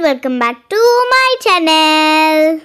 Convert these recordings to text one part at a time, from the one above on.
welcome back to my channel.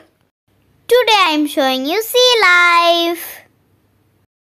Today I am showing you sea life.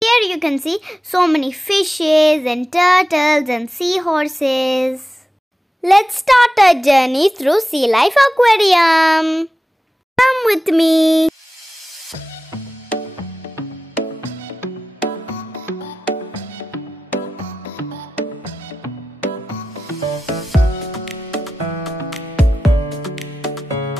Here you can see so many fishes and turtles and seahorses. Let's start our journey through Sea Life Aquarium. Come with me.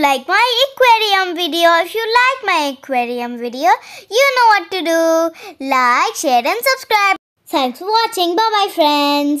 Like my aquarium video. If you like my aquarium video, you know what to do. Like, share and subscribe. Thanks for watching. Bye bye friends.